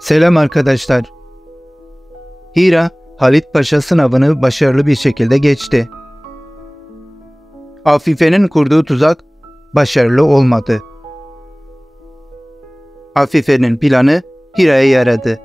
Selam arkadaşlar. Hira, Halit Paşa sınavını başarılı bir şekilde geçti. Afife'nin kurduğu tuzak başarılı olmadı. Afife'nin planı Hira'ya yaradı.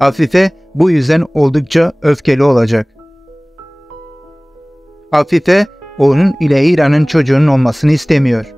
Afife bu yüzden oldukça öfkeli olacak. Afife onun ile Hira'nın çocuğunun olmasını istemiyor.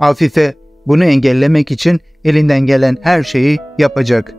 Afife bunu engellemek için elinden gelen her şeyi yapacak.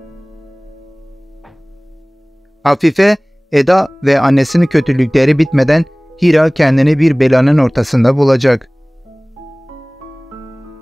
Afife, Eda ve annesinin kötülükleri bitmeden Hira kendini bir belanın ortasında bulacak.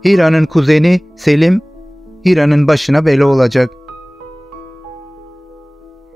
Hira'nın kuzeni Selim, Hira'nın başına bela olacak.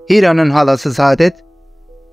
Hira'nın halası Saadet,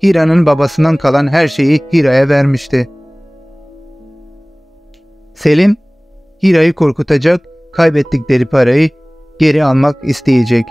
Hira'nın babasından kalan her şeyi Hira'ya vermişti. Selim, Hira'yı korkutacak, kaybettikleri parayı geri almak isteyecek.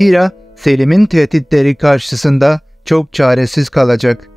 Hira, Selim'in tehditleri karşısında çok çaresiz kalacak.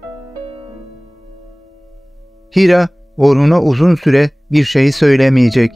Hira, Orhun'a uzun süre bir şey söylemeyecek.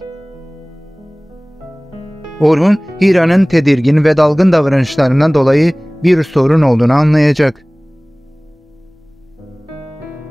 Orhun, Hira'nın tedirgin ve dalgın davranışlarından dolayı bir sorun olduğunu anlayacak.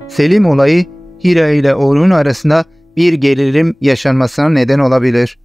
Selim olayı Hira ile Orhun arasında bir gerilim yaşanmasına neden olabilir.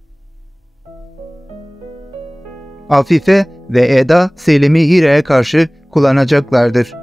Afife ve Eda Selim'i Hira'ya karşı kullanacaklardır.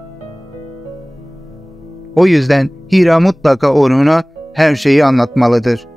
O yüzden Hira mutlaka Orhun'a her şeyi anlatmalıdır.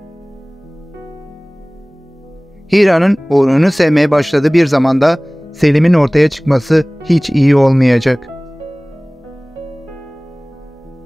Hira'nın Orhun'u sevmeye başladığı bir zamanda Selim'in ortaya çıkması hiç iyi olmayacak.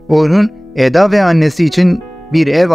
Orhun, Eda ve annesi için bir ev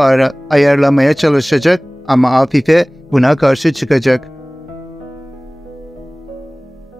ayarlamaya çalışacak ama Afife buna karşı çıkacak.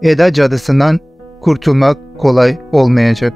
Eda cadısından kurtulmak kolay olmayacak.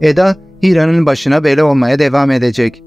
Eda, Hira'nın başına bela olmaya devam edecek.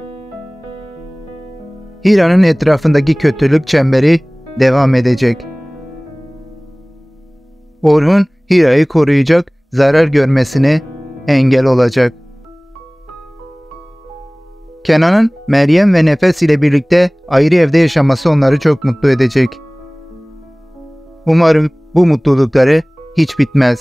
Hira'nın etrafındaki kötülük çemberi devam edecek. Orhun, Hira'yı koruyacak, zarar görmesine engel olacak. Kenan'ın Meryem ve Nefes ile birlikte ayrı evde yaşaması onları çok mutlu edecek. Umarım bu mutlulukları hiç bitmez.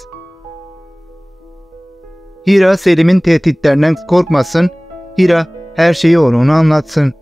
Hira Selim'in tehditlerinden korkmasın, Hira her şeyi Orhun'a anlatsın.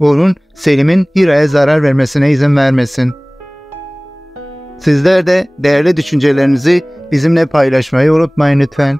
Orhun Selim'in Hira'ya zarar vermesine izin vermesin. Sizler de değerli düşüncelerinizi bizimle paylaşmayı unutmayın lütfen.